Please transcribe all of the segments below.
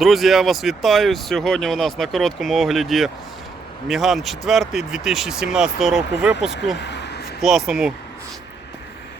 Друзі, я вас вітаю. Сьогодні у нас на короткому огляді Міган 4 2017 року випуску в класному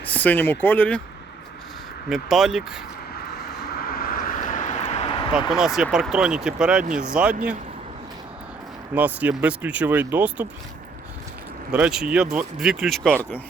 синьому кольорі. Металік. Так, у нас є парктроніки передні, задні. У нас є безключовий доступ. До речі, є дві ключ-карти.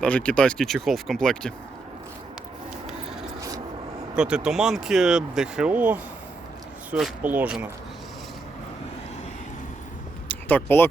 Навіть китайський чехол в комплекті. Протитуманки, ДХО, все як положено. Так, по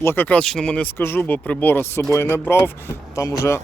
лакокрасочному не скажу, бо прибора з собою не брав. Там уже,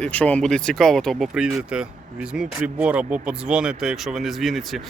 якщо вам буде цікаво, то або приїдете, візьму прибор, або подзвоните, якщо ви не з Вінниці,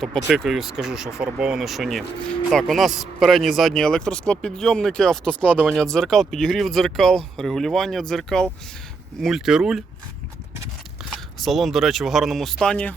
то потикаю, скажу, що фарбовано, що ні. Так, у нас передні і задні електросклопідйомники, автоскладування дзеркал, підігрів дзеркал, регулювання дзеркал, мультируль. Салон, до речі, в гарному стані.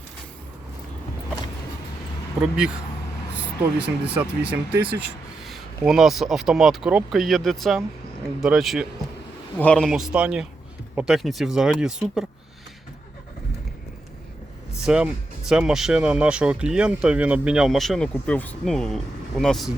Пробіг 188 тисяч. У нас автомат коробка ЄДЦ. До речі, в гарному стані. По техніці взагалі супер. Це, це машина нашого клієнта. Він обміняв машину, купив. Ну, у нас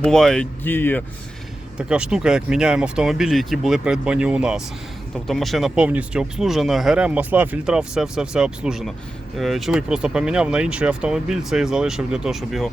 буває діє така штука, як міняємо автомобілі, які були придбані у нас. Тобто машина повністю обслужена, ГРМ, масла, фільтра, все, все, все обслужено. Е, Чоловік просто поміняв на інший автомобіль, цей залишив для того, щоб його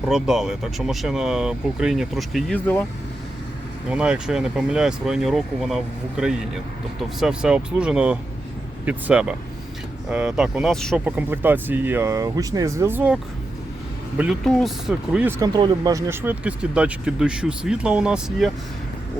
продали. Так що машина по Україні трошки їздила. Вона, якщо я не помиляюсь, в районі року вона в Україні. Тобто все, все обслужено під себе. Е, Так, у нас що по комплектації є? Гучний зв'язок, Bluetooth, круїз контроль обмеження швидкості, датчики дощу світла у нас є.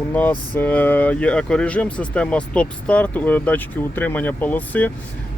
У нас е, є екорежим, система стоп-старт, е, датчики утримання полоси,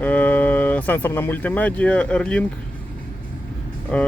е, сенсорна мультимедія Airlink,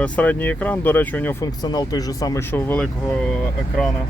середній екран. До речі, у нього функціонал той же самий, що у великого екрана.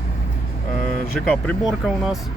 ЖК-приборка у нас.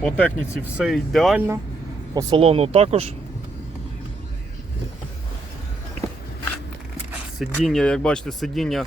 По техніці все ідеально. По салону також. Сидіння, як бачите, сидіння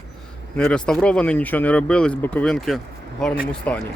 не реставроване, нічого не робилось, боковинки в гарному стані.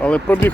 Але пробіг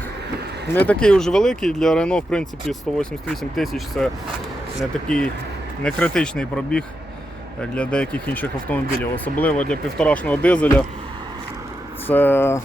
не такий уже великий, для Renault, в принципі, 188 тисяч це не такий не критичний пробіг, як для деяких інших автомобілів. Особливо для півторашного дизеля. Це,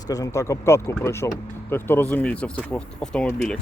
скажімо так, обкатку пройшов. Той, хто розуміється в цих автомобілях.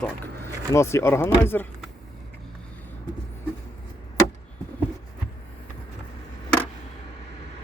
Так, у нас є органайзер.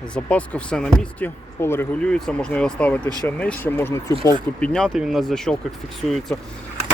Запаска, все на місці, пол регулюється, можна його ставити ще нижче, можна цю полку підняти, він на защолках фіксується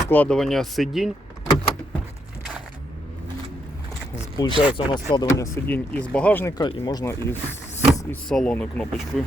складування сидінь. Получається у нас складування сидінь із багажника і можна із, із салону кнопочкою.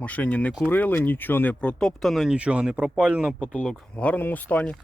Машині не курили, нічого не протоптано, нічого не пропалено, потолок в гарному стані.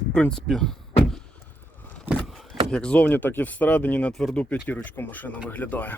В принципі, як ззовні, так і всередині на тверду п'ятірочку машина виглядає.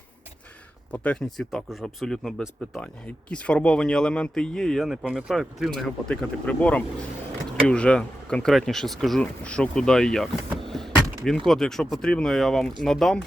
По техніці також абсолютно без питань. Якісь фарбовані елементи є, я не пам'ятаю, потрібно його потикати прибором. Тоді вже конкретніше скажу, що куди і як. Він-код, якщо потрібно, я вам надам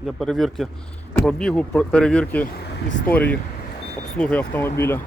для перевірки пробігу, перевірки історії обслуги автомобіля.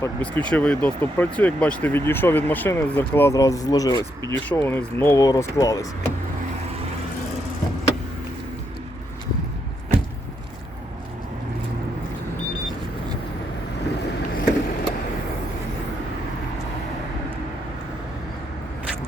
Так, безключовий доступ працює. Як бачите, відійшов від машини, зеркала зразу зложились. Підійшов, вони знову розклались.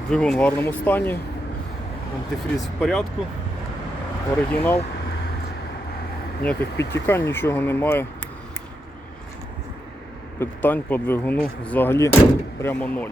Двигун в гарному стані. Антифріз в порядку. Оригінал. Ніяких підтікань, нічого немає. Питань по двигуну взагалі прямо ноль.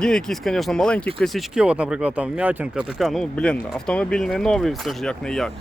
Є якісь, звісно, маленькі косячки, от, наприклад, там вм'ятінка така, ну, блін, автомобіль не новий, все ж як не як.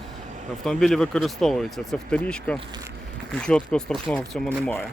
Автомобілі використовуються, це вторічка, нічого такого страшного в цьому немає.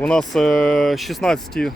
У нас е, 16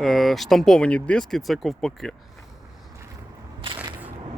е, штамповані диски, це ковпаки.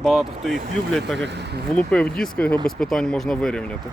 Багато хто їх люблять, так як влупив диск, його без питань можна вирівняти.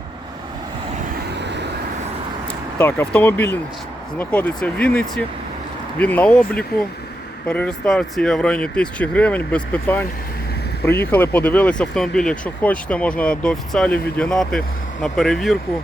Так, автомобіль знаходиться в Вінниці, він на обліку. Перереєстрація в районі 1000 гривень без питань. Приїхали, подивилися автомобіль. Якщо хочете, можна до офіціалів відігнати на перевірку,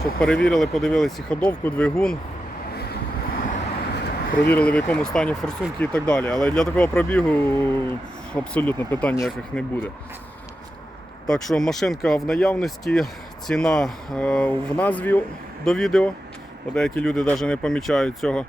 щоб перевірили, подивилися ходовку, двигун, провірили в якому стані форсунки і так далі. Але для такого пробігу абсолютно питань ніяких не буде. Так що машинка в наявності, ціна е, в назві до відео, бо деякі люди навіть не помічають цього.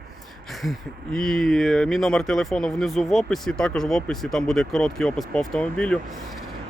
І мій номер телефону внизу в описі, також в описі там буде короткий опис по автомобілю.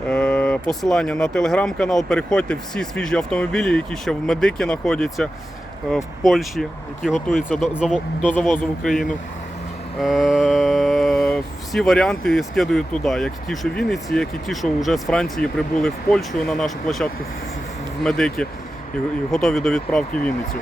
Е, Посилання на телеграм-канал, переходьте всі свіжі автомобілі, які ще в медикі знаходяться е, в Польщі, які готуються до, завозу в Україну. Е, Всі варіанти скидаю туди, як ті, що в Вінниці, як і ті, що вже з Франції прибули в Польщу на нашу площадку в- медики і, готові до відправки в Вінницю.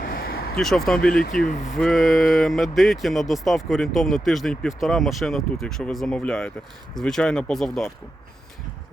Ті, що автомобілі, які в е, медики на доставку орієнтовно тиждень-півтора, машина тут, якщо ви замовляєте. Звичайно, по завдатку.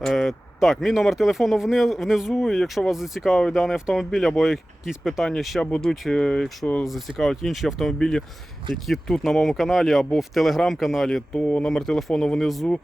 Е, так, мій номер телефону внизу. Якщо вас зацікавить даний автомобіль або якісь питання ще будуть, е, якщо зацікавлять інші автомобілі, які тут на моєму каналі або в телеграм-каналі, то номер телефону внизу.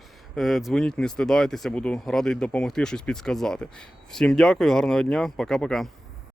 Дзвоніть, не стидайтеся, буду радий допомогти щось підсказати. Всім дякую, гарного дня, пока-пока.